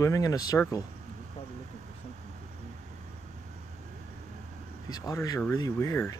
swimming in a circle. He's probably looking for something to These otters are really weird.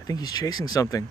I think he's chasing something.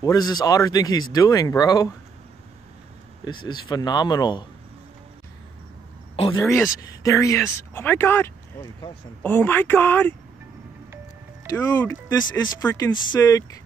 What does this otter think he's doing, bro? This is phenomenal. Oh, there he is. There he is. Oh my god. Oh, he caught something. Oh my god. Dude, this is freaking sick.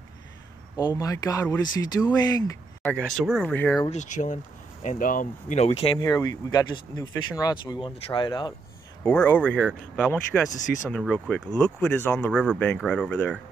Oh my god, what is he doing? All right, guys, so we're over here. We're just chilling. And, um, you know, we came here. We, we got just new fishing rods, so we wanted to try it out. But we're over here. But I want you guys to see something real quick. Look what is on the riverbank right over there.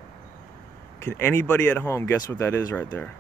Can anybody at home guess what that is right there?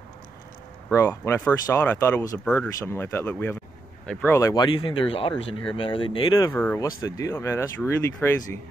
Bro, when I first saw it, I thought it was a bird or something like that. Look, we have like, bro, like, why do you think there's otters in here, man? Are they native or what's the deal, man? That's really crazy.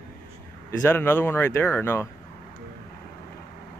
Is that another one right there or no?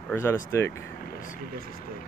Or is that a stick? I think that's a stick.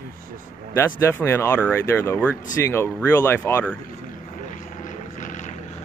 I think it's just one. That's definitely an otter right there, though. We're seeing a real life otter.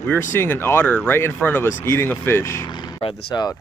We're seeing an otter right in front of us eating a fish. Tried this out,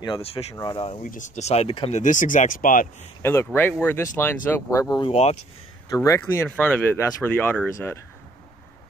you know, this fishing rod out, and we just decided to come to this exact spot. And look, right where this lines up, right where we walked, directly in front of it, that's where the otter is at.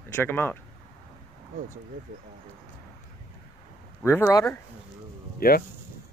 And check him out. Oh, it's a river otter. River otter? River otter. Yeah.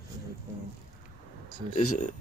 Everything. It says Is it?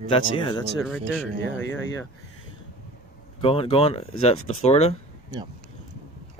That's yeah, that's it right there. Yeah, yeah, yeah. Go on, go on. Is that the Florida? Yeah.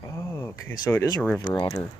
Oh, okay. So it is a river otter.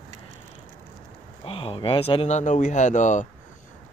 Oh, guys, I did not know we had uh,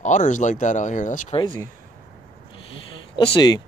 otters like that out here. That's crazy. Let's see.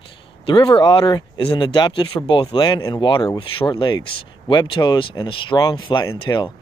The river otter is an adapted for both land and water with short legs, webbed toes, and a strong flattened tail.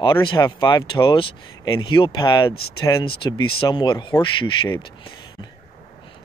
Otters have five toes, and heel pads tends to be somewhat horseshoe shaped.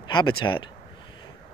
Habitat.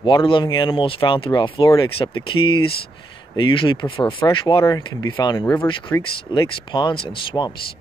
Water-loving animals found throughout Florida except the Keys. They usually prefer fresh water, can be found in rivers, creeks, lakes, ponds, and swamps.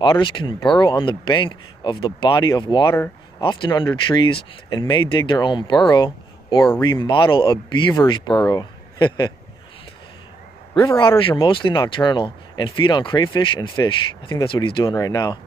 Otters can burrow on the bank of the body of water, often under trees, and may dig their own burrow or remodel a beaver's burrow. River otters are mostly nocturnal and feed on crayfish and fish. I think that's what he's doing right now.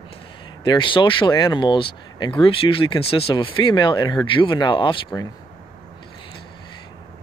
They are social animals, and groups usually consist of a female and her juvenile offspring.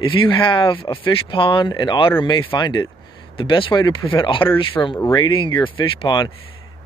If you have a fish pond, an otter may find it. The best way to prevent otters from raiding your fish pond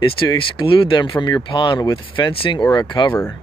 is to exclude them from your pond with fencing or a cover.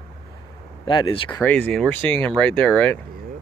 That is crazy, and we're seeing him right there, right? Yep.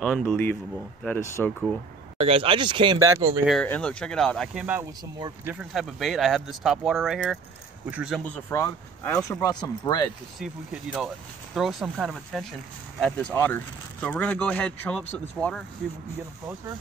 Unbelievable. That is so cool. All right, guys, I just came back over here, and look, check it out. I came out with some more different type of bait. I have this top water right here, which resembles a frog. I also brought some bread to see if we could, you know, throw some kind of attention at this otter. So we're gonna go ahead, chum up some this water, see if we can get him closer.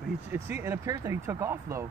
But he, it, see, it appears that he took off though.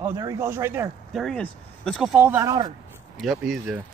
Oh, there he goes right there. There he is. Let's go follow that otter. Yep, he's there.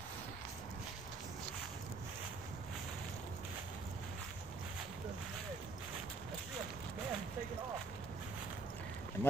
Am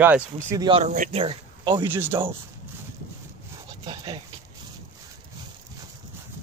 Guys, we see the otter right there. Oh, he just dove. What the heck?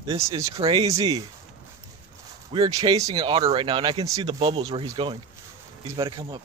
This is crazy. We are chasing an otter right now, and I can see the bubbles where he's going. He's about to come up.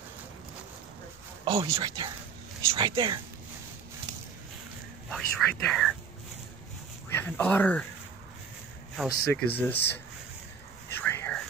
Oh, he's right there. He's right there. Oh, he's right there. We have an otter. How sick is this? He's right here.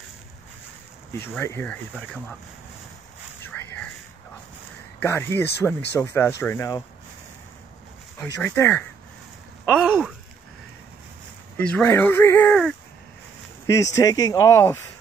He's right here. He's about to come up. He's right here. Oh. God, he is swimming so fast right now. Oh, he's right there. Oh! He's right over here. He's taking off.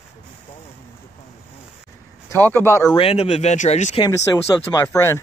Talk about a random adventure. I just came to say what's up to my friend.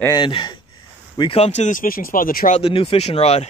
And we come to this fishing spot to try out the new fishing rod.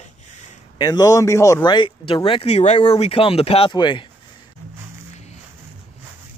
And lo and behold, right directly right where we come, the pathway.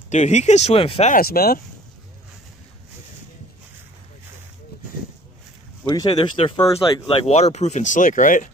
Dude, he can swim fast, man. What do you say? Their their fur's like like waterproof and slick, right?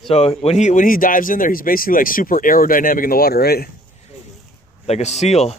So when he when he dives in there, he's basically like super aerodynamic in the water, right? Like a seal.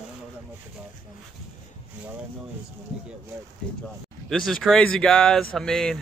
This is crazy, guys. I mean,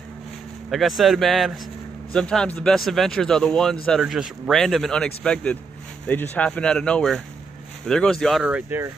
like I said, man, sometimes the best adventures are the ones that are just random and unexpected. They just happen out of nowhere. But there goes the otter right there.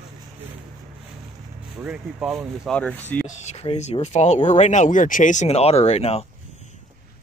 We're gonna keep following this otter. See, this is crazy. We're following. We're right now. We are chasing an otter right now.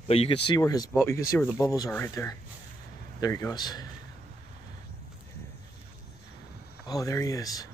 But you can see where his. You can see where the bubbles are right there. There he goes. Oh, there he is.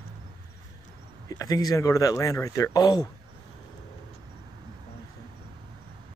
I think he's gonna go to that land right there. Oh!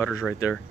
otter's right there.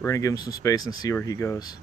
We're gonna give him some space and see where he goes.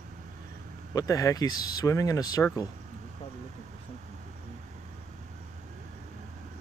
What the heck? He's swimming in a circle. He's probably looking for something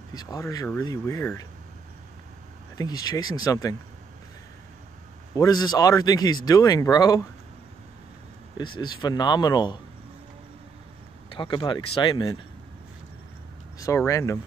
to These otters are really weird. I think he's chasing something. What does this otter think he's doing, bro? This is phenomenal. Talk about excitement. So random.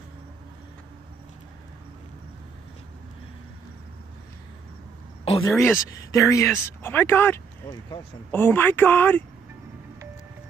Oh, there he is. There he is. Oh my god. Oh, he caught something. Oh my god!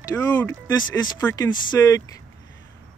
Dude, this is freaking sick.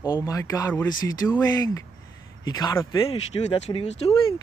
Oh my god, what is he doing? He caught a fish, dude. That's what he was doing.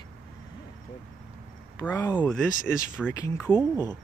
Bro, this is freaking cool.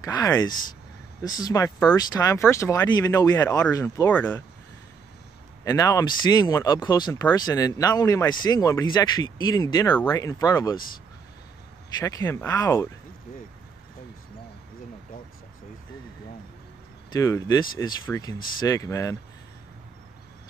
Guys, this is my first time. First of all, I didn't even know we had otters in Florida. And now I'm seeing one up close in person. And not only am I seeing one, but he's actually eating dinner right in front of us. Check him out. He's big. He's an adult, so he's fully grown. Dude, this is freaking sick, man.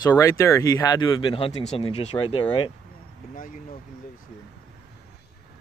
So right there, he had to have been hunting something just right there, right? But now you know he lives here.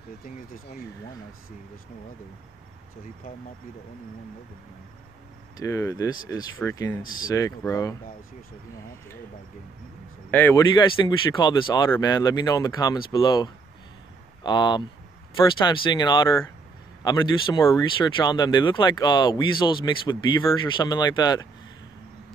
The thing is, there's only one I see. There's no other. So he probably might be the only one living here. Dude, this is freaking sick, no bro. Here, so he don't have to worry about getting eaten. So Hey, what do you guys think we should call this otter, man? Let me know in the comments below. Um, first time seeing an otter. I'm gonna do some more research on them. They look like uh, weasels mixed with beavers or something like that.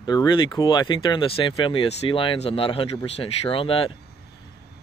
They're really cool. I think they're in the same family as sea lions. I'm not 100% sure on that.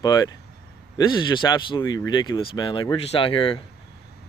But this is just absolutely ridiculous, man. Like, we're just out here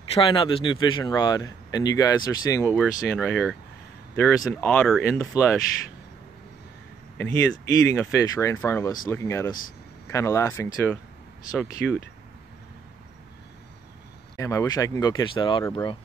trying out this new fishing rod, and you guys are seeing what we're seeing right here. There is an otter in the flesh and he is eating a fish right in front of us, looking at us, kind of laughing too. So cute. Damn, I wish I can go catch that otter, bro.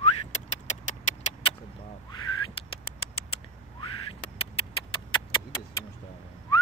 It's about. He just finished that one.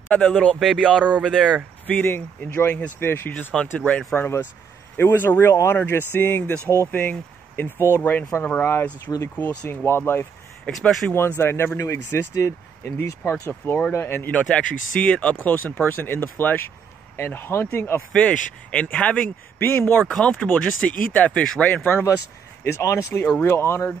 Got that little baby otter over there feeding, enjoying his fish. He just hunted right in front of us. It was a real honor just seeing this whole thing unfold right in front of our eyes. It's really cool seeing wildlife, especially ones that I never knew existed in these parts of Florida. And, you know, to actually see it up close in person in the flesh and hunting a fish and having, being more comfortable just to eat that fish right in front of us is honestly a real honor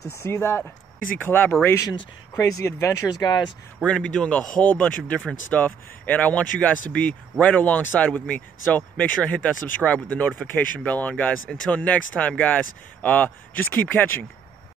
to see that. Crazy collaborations, crazy adventures, guys. We're gonna be doing a whole bunch of different stuff, and I want you guys to be right alongside with me. So make sure and hit that subscribe with the notification bell on, guys. Until next time, guys, uh, just keep catching.